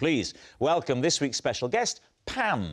Please welcome this week's special guest, Pam.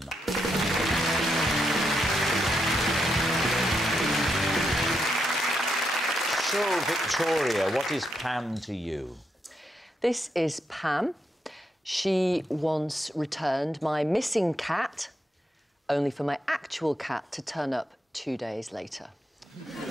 So, Victoria, what is Pam to you? This is Pam. She once returned my missing cat, only for my actual cat to turn up two days later.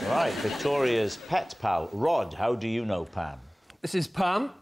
Right, Victoria's pet pal, Rhod. How do you know Pam? This is Pam.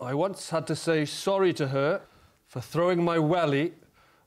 I once had to say sorry to her for throwing my welly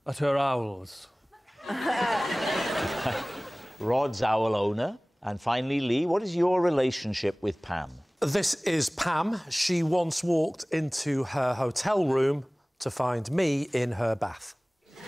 at her owls. Rhod's owl owner. And finally, Lee, what is your relationship with Pam? This is Pam. She once walked into her hotel room to find me in her bath.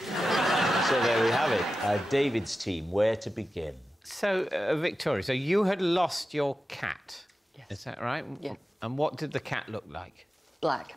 So there we have it. Uh, David's team, where to begin? So, uh, Victoria, so you had lost your cat. Yes. Is that right? Yeah. And what did the cat look like? Black,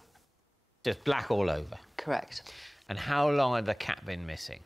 Just black all over. correct. And how long had the cat been missing?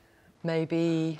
Maybe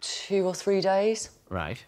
two or three days. Right.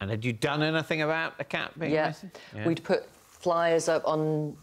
And had you done anything about the cat being Yeah. missing? We'd put flyers up on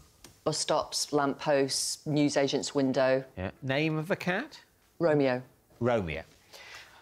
bus stops, lampposts, newsagents' window. Yeah. Name of the cat? Romeo. Romeo.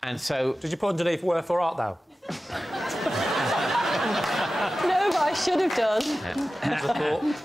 And so, Did you put underneath worth or art thou? No, but I should have done.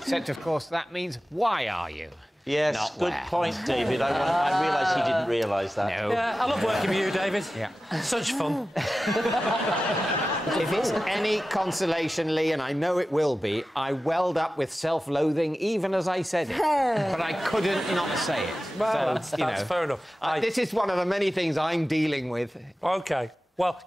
except of course that means why are you? Yes, Not good where. point, David. I, I realise he didn't realise that. No. Yeah, I love working with you, David. Yeah. Such fun. If it's any consolation, Lee, and I know it will be, I welled up with self-loathing even as I said it. But I couldn't not say it. Well, so, that's, you that's know, fair enough. I- This is one of the many things I'm dealing with. OK. Well,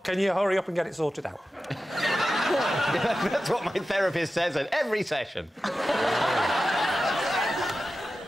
can you hurry up and get it sorted out? That's what my therapist says at every session.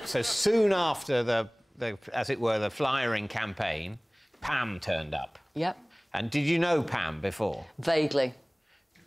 So soon after the, the, as it were, the flyering campaign, Pam turned up. Yep. And did you know Pam before? Vaguely,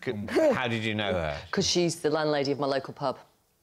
C- How did you know her? because she's the landlady of my local pub.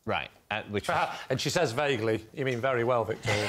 Right. Uh, which And she says vaguely. You mean very well, Victoria.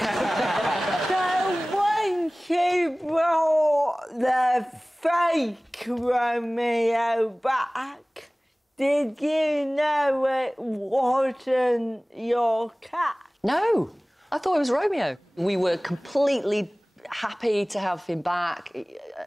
So when she brought the fake Romeo back, did you know it wasn't your cat? No, I thought it was Romeo. We were completely happy to have him back.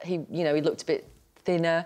He, you know, he looked a bit thinner.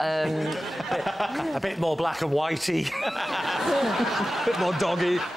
Um, a bit more black and whitey. a bit more doggy.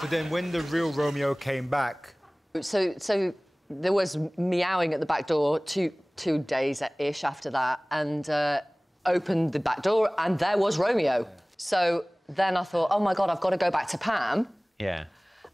So then, when the real Romeo came back, so, so there was meowing at the back door two two days ish after that, and uh, opened the back door, and there was Romeo. So then I thought, oh my god, I've got to go back to Pam Yeah.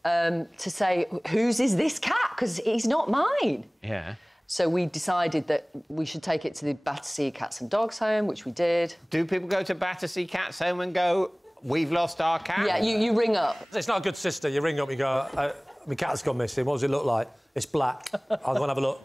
um, to say whose is this cat because he's not mine. Yeah. So we decided that we should take it to the Battersea Cats and Dogs Home, which we did. Do people go to Battersea Cats Home and go, we've lost our cat? Yeah, you, you ring up. It's not a good sister. You ring up, you go, uh, my cat's gone missing. What does it look like? It's black. I'll go and have a look.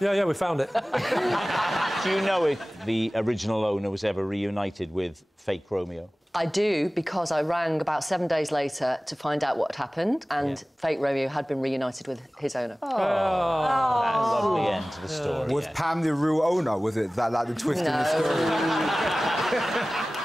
Yeah, yeah, we found it. Do you know if the original owner was ever reunited with fake Romeo? I do because I rang about seven days later to find out what had happened, and fake Romeo had been reunited with his owner. That's a lovely end to the story. was yes. Pam the real owner? Was it that like the twist in the story?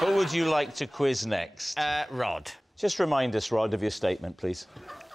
Who would you like to quiz next? Uh, Rhod. Just remind us, Rhod, of your statement, please.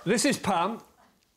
This is Pam,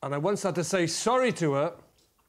and I once had to say sorry to her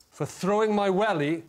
for throwing my welly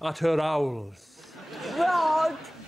at her owls.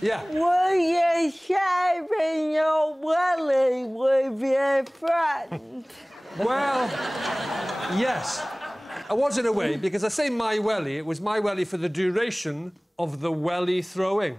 Rhod, Yeah. were you sharing your welly with your friend? Well, yes. I was in a way, because I say my welly, it was my welly for the duration of the welly throwing.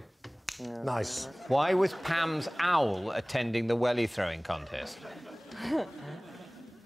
nice. Why was Pam's owl attending the welly throwing contest?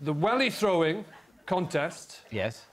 The welly throwing contest Yes.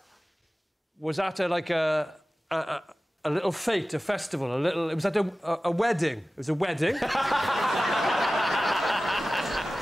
was at a, like a, a, a, a little fete, a festival, a little. It was at a, a, a wedding. It was a wedding.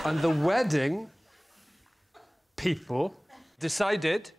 and the wedding people decided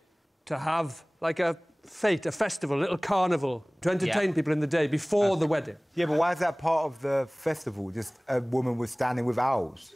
to have like a fete, a festival, a little carnival to entertain Yeah. people in the day before uh, the wedding. Yeah, but why is that part of the festival? Just a woman was standing with owls.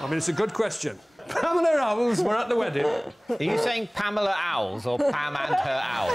I mean, it's a good question. Pamela Owls were at the wedding. Are you saying Pamela Owls or Pam and her owls?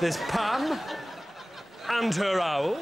There's Pam and her owls.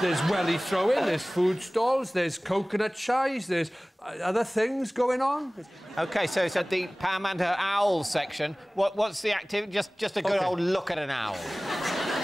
There's welly throwing, there's food stalls, there's coconut shies, there's uh, other things going on. OK, so it's at the Pam and her owls section. What, what's the activity? Just, just a good OK. old look at an owl.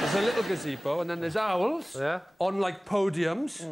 There's a little gazebo, and then there's owls Yeah. on like podiums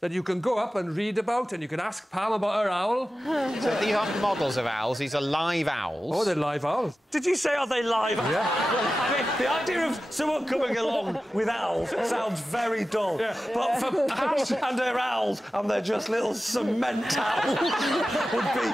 that you can go up and read about, and you can ask Pam about her owl. So these aren't models of owls, these are live owls. Oh, they're live owls. Did you say are they live? Yeah. Well, I mean, the idea of someone coming along with owls sounds very dull. Yeah. But for Pam and her owls, and they're just little cement owls, would be.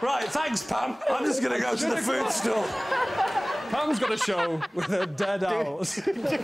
Right, thanks, Pam. I'm just going to go to the food store. Pam's got a show with her dead owls. Pam and her,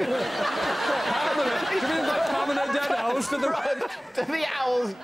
can we invite Pam and her dead owls to the... Do the owls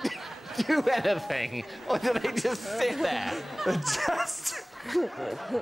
do anything? Or do they just sit there? Just...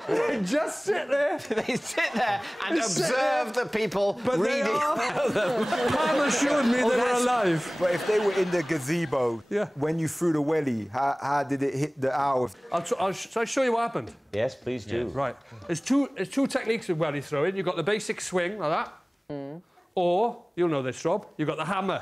they just sit there. They sit there and They sit observe the people But they reading are. about them? Pam assured me they were that's- alive. But if they were in the gazebo, Yeah. when you threw the welly, how, how did it hit the owl? I'll, tr- I'll, sh- shall I show you what happened? Yes, please do. Right. There's two, there's two techniques of welly throwing. You've got the basic swing, like that. Mm. Or, you'll know this, Rob, you've got the hammer,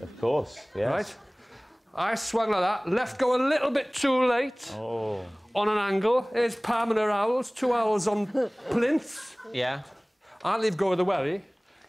Of course, yes. right? I swung like that, left go a little bit too late. Oh. On an angle. Here's Pam and her owls, two owls on plinths. Yeah. I leave go of the welly.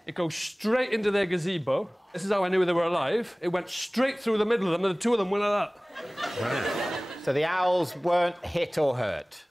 It goes straight into their gazebo. This is how I knew they were alive. It went straight through the middle of them, and the two of them went like that. So the owls weren't hit or hurt,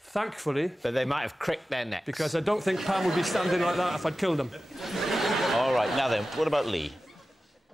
Thankfully, but they might have cricked their necks. because I don't think Pam would be standing like that if I'd killed them. All right, now then, what about Lee?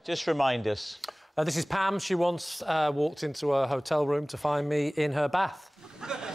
Just remind us. Uh, this is Pam. She once uh, walked into a hotel room to find me in her bath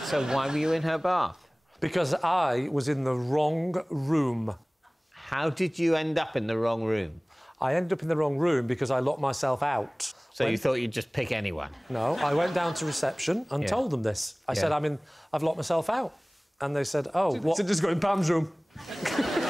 So why were you in her bath? because I was in the wrong room. How did you end up in the wrong room? I ended up in the wrong room because I locked myself out. So you thought you'd just pick anyone? No, I went down to reception and Yeah. told them this. I Yeah. said, I'm in, I've locked myself out. And they said, oh, what? So just go in Pam's room.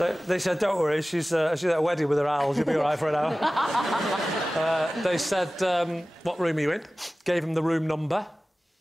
They, they said, don't worry, she's, uh, she's at a wedding with her owls, you'll be all right for an hour. uh, they said, um, what room are you in? Gave him the room number.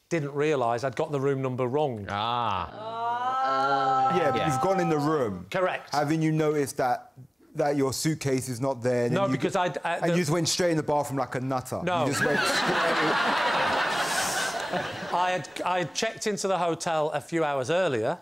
Didn't realise I'd got the room number wrong. Ah. Yeah, but Yeah. you've gone in the room. Correct. Haven't you noticed that that your suitcase is not there? and No, then you because I'd- I- and the- you just went straight in the bathroom like a nutter. No. You just went I had, I had checked into the hotel a few hours earlier.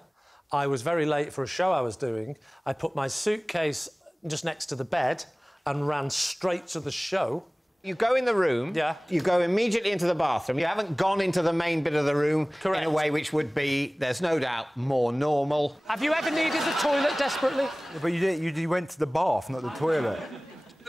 I was very late for a show I was doing. I put my suitcase just next to the bed and ran straight to the show. You go in the room. Yeah. You go immediately into the bathroom. You haven't gone into the main bit of the room Correct. in a way which would be, there's no doubt, more normal. Have you ever needed the toilet desperately? but you, did, you, you went to the bath, not the toilet.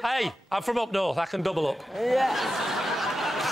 Hey, I'm from up north. I can double up. Yeah.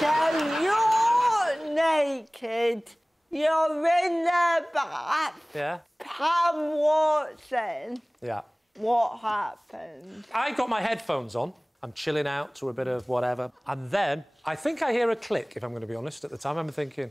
So you're naked. You're in the bath. Yeah. Pam walks in. Yeah. What happened? I got my headphones on. I'm chilling out to a bit of whatever. And then I think I hear a click, if I'm going to be honest. At the time, I'm thinking,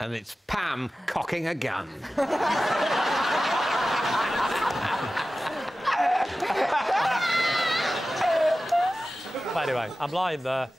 And it's Pam cocking a gun. anyway, I'm lying there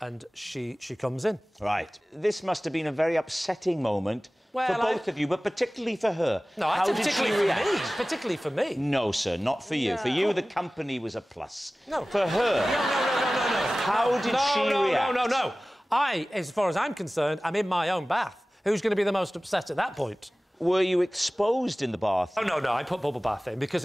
and she, she comes in. Right. This must have been a very upsetting moment Well, for I- both of you, but particularly for her. No, How that's did she particularly for react? me. Particularly for me. No, sir, not for you. For you, the company was a plus. No. For her, No, no, no, no, no, no. how did no, she no, react? No, no, no. I, as far as I'm concerned, I'm in my own bath. Who's going to be the most upset at that point? Were you exposed in the bath? Oh, no, no, I put bubble bath in because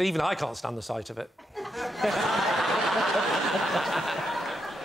even I can't stand the sight of it.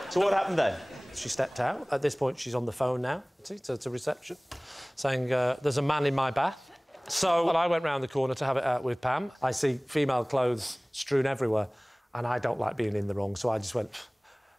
So what happened then? She stepped out. At this point, she's on the phone now to, to reception, saying, uh, There's a man in my bath. So well, I went round the corner to have it out with Pam. I see female clothes strewn everywhere, and I don't like being in the wrong, so I just went,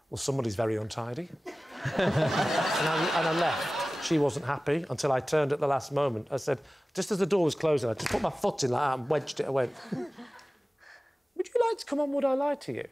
Well, somebody's very untidy. and, I, and I left. She wasn't happy until I turned at the last moment. I said, just as the door was closing, I just put my foot in like that and wedged it away. Would you like to come on Would I Lie to You?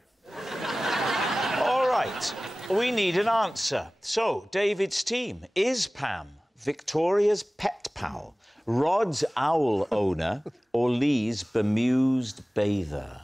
All right, we need an answer. So, David's team is Pam Victoria's pet pal, Rhod's owl owner, or Lee's bemused bather?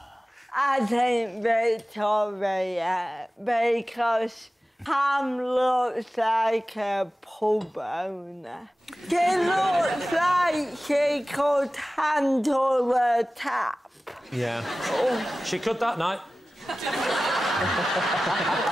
I think Victoria because Pam looks like a pub owner. She looks like she could handle the tap. Yeah. Oh. She could that night.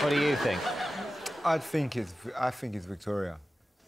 What do you think? I think it's I think it's Victoria.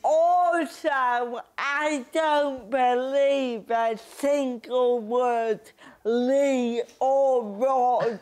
Also, I don't believe a single word Lee or Rhod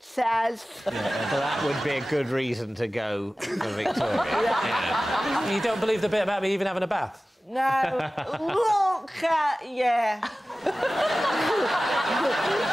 says. So that would be a good reason to go for Victoria. Yeah. You don't believe the bit about me even having a bath? No, look at you.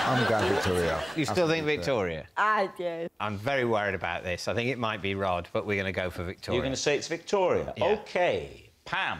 I'm going Victoria. You still think Victoria? I do. I'm very worried about this. I think it might be Rhod, but we're going to go for Victoria. You're going to say it's Victoria. Yeah. OK. Pam,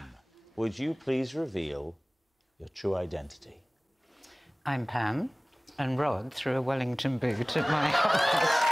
would you please reveal your true identity? I'm Pam, and Rhod threw a Wellington boot at my house.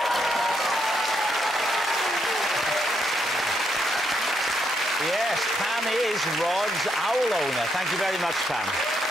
Yes, Pam is Rhod's owl owner. Thank you very much, Pam.